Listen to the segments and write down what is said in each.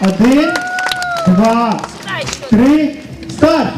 Один, два, три, старт!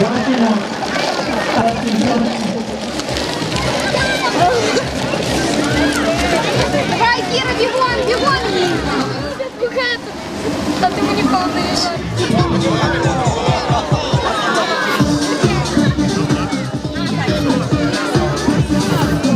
Бачимо. Давай, Кіра, бігом, бігом! Та ти мені повний.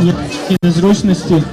Які незручності.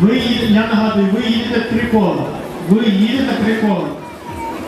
Ви їдете, я нагадую, ви їдете три кола. Ви їдете три кола.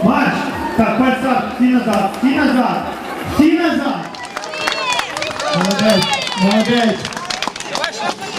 Марш! Так, пальця, всі назад, всі назад, всі назад. Молодець, молодець.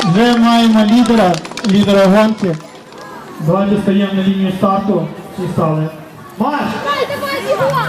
Вже маємо лідера, лідера гонки. Давайте стаємо на лінію старту. Всі стали. Марш! Давай, давай, бігом!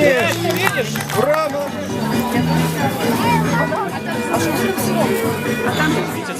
Ай.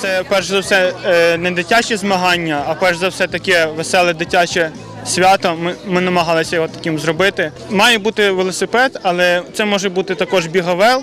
Це перш за все е, не дитячі змагання, а перш за все таке веселе дитяче свято. Ми, ми намагалися його таким зробити. Має бути велосипед, але це може бути також біговел,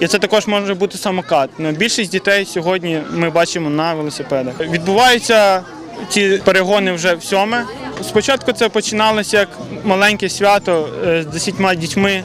і це також може бути самокат. Ну, більшість дітей сьогодні ми бачимо на велосипедах. Відбуваються ці перегони вже в сьоме. Спочатку це починалося як маленьке свято е, з десятьма дітьми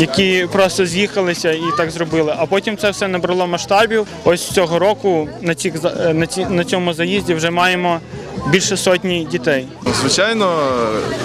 які просто з'їхалися і так зробили. А потім це все набрало масштабів. Ось цього року на цих е, на ці на цьому заїзді вже маємо більше сотні дітей. Звичайно,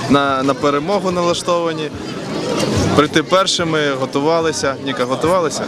на, на перемогу налаштовані. Прийти першими, готувалися. Ніка, готувалися?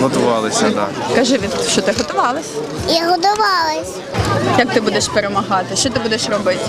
Готувалися, так. Да. Кажи, що ти готувалась? Я готувалась. Як ти будеш перемагати? Що ти будеш робити?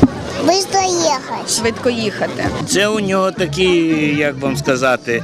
Быстро ехать. Швидко їхати. Це у нього такий, як вам сказати,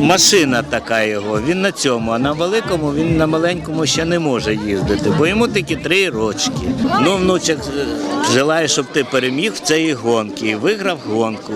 машина така його. Він на цьому, а на великому він на маленькому ще не може їздити, бо йому тільки три рочки. Ну, внучок, е, желаю, щоб ти переміг в цій гонці і виграв гонку.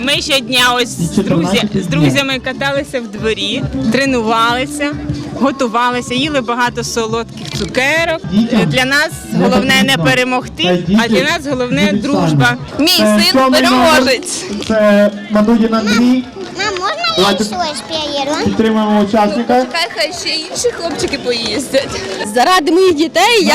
Ми щодня ось з, друзі, з друзями каталися в дворі, тренувалися, готувалися, їли багато солодких цукерок. Для нас головне не перемогти, а для нас головне дружба. Мій син переможець. Це Мадудін Андрій. Мам, можно я Давайте. еще? Підтримуємо учасника. Хай хай ще інші хлопчики поїздять. Заради моїх дітей я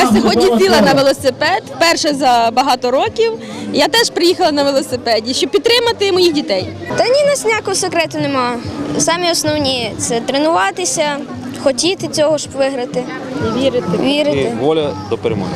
сьогодні сіла на велосипед вперше за багато років. Я теж приїхала на велосипеді, щоб підтримати моїх дітей. Та ні, нас ніякого секрету нема. Самі основні це тренуватися, хотіти цього, щоб виграти. Вірити. Вірити. воля до перемоги.